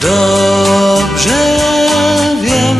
Dobrze wiem,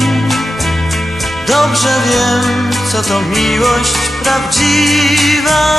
dobrze wiem, co to miłość prawdziwa.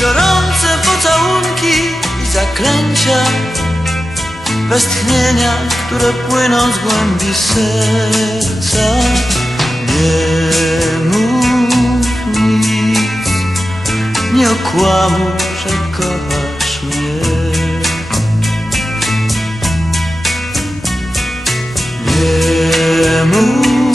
Gorące pocałunki i zaklęcia, westchnienia, które płyną z głębi serca. Nie mów nic, nie okłamuj, że kochasz mnie.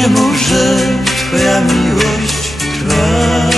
Nie mów, że twoja miłość trwa.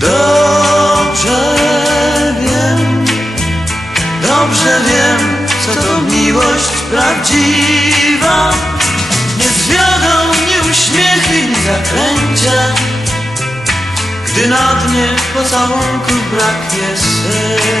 Dobrze wiem, dobrze wiem, co to miłość prawdziwa. Nie zwiodą ni uśmiechy, ni zaklęcia, gdy na dnie pocałunków braknie serca.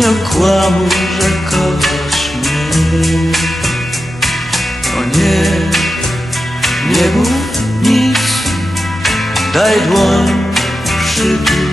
Nie okłamuj, że kochasz mnie. O nie, nie mów nic, daj dłoń, przytul.